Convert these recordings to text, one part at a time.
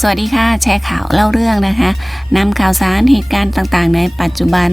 สวัสดีค่ะ แชร์ข่าวเล่าเรื่องนะคะนำข่าวสารเหตุการณ์ต่างๆ ในปัจจุบัน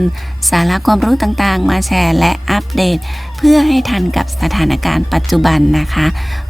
สาระความรู้ต่างๆ มาแชร์และอัปเดต เพื่อให้ทันกับสถานการณ์ปัจจุบันนะคะ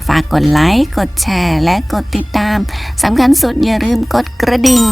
ฝากกดไลค์กดแชร์ และกดติดตามสำคัญสุดอย่าลืมกดกระดิ่ง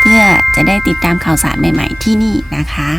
เพื่อจะได้ติดตามข่าวสารใหม่ๆที่นี่นะคะ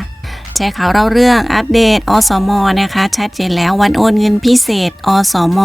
แชร์ข่าวเล่าเรื่องอัปเดตอสมนะคะ ชัดเจนแล้ววันโอนเงินพิเศษอสม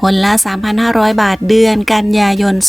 คนละ 3,500 บาทเดือนกันยายน 2563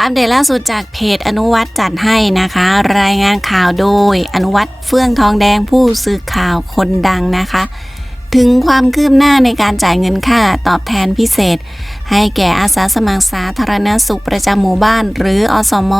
อัปเดตล่าสุดจากเพจอนุวัตจัดให้นะคะ รายงานข่าวโดย อนุวัตเฟื่องทองแดงผู้สื่อข่าวคนดังนะคะ ถึงความคืบหน้าในการจ่ายเงินค่าตอบแทนพิเศษ ให้แก่อาสาสมัครสาธารณสุขประจำหมู่บ้าน หรืออสม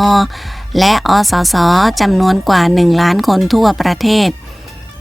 และอสสจำนวนกว่า 1 ล้านคนทั่วประเทศ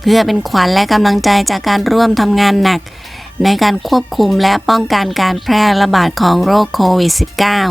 เพื่อเป็นขวัญและกำลังใจจากการร่วมทำงานหนัก ในการควบคุมและป้องกันการแพร่ระบาดของโรคโควิด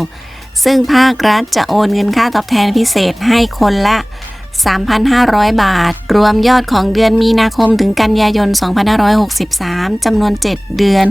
-19 ซึ่งภาครัฐจะโอนเงินค่าตอบแทนพิเศษให้คนละ 3,500 บาท รวมยอดของเดือนมีนาคมถึงกันยายน 2563 จำนวน 7 เดือน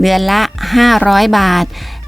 เดือนละ 500 บาท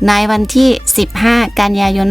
ในวันที่ 15 กันยายน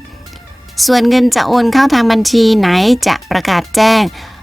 2563 ส่วนเงินจะโอนเข้าทางบัญชีไหนจะประกาศแจ้ง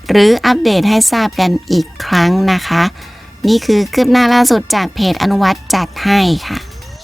หรืออัปเดตให้ทราบกันอีกครั้งนะคะ นี่คือคืบหน้าล่าสุดจากเพจอนุวัตจัดให้ค่ะ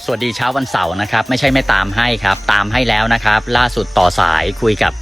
สวัสดีเช้าวันเสาร์นะครับ ไม่ใช่ไม่ตามให้ครับ ตามให้แล้วนะครับ ล่าสุดต่อสายคุยกับ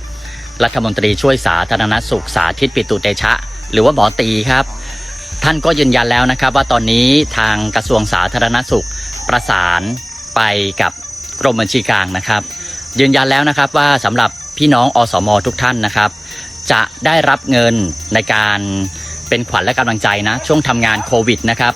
รัฐมนตรีช่วยสาธารณสุขสาธิตปิตุเตชะ หรือว่าหมอตีครับ ท่านก็ยืนยันแล้วนะครับ ว่าตอนนี้ทางกระทรวงสาธารณสุขประสานไปกับกรมบัญชีกลางนะครับ ยืนยันแล้วนะครับว่าสำหรับพี่น้องอสม ทุกท่านนะครับ จะได้รับเงินในการ เป็นขวัญและกำลังใจนะ ช่วงทำงานโควิดนะครับ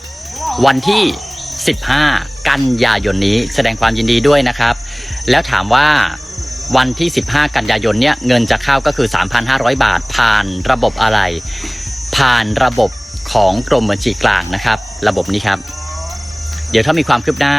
วันที่ 15 กันยายนนี้แสดงความยินดีด้วยนะครับ แล้วถามว่าวันที่ 15 กันยายนเนี่ยเงินจะเข้าก็คือ 3,500 บาท ผ่านระบบอะไร ผ่านระบบของกรมบัญชีกลางนะครับ ระบบนี้ครับ เดี๋ยวถ้ามีความคืบหน้า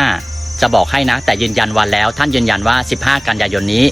จะบอกให้นะ แต่ยืนยันวันแล้วท่านยืนยันว่า 15 กันยายนนี้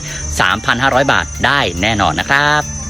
3,500 บาทได้แน่นอนนะครับ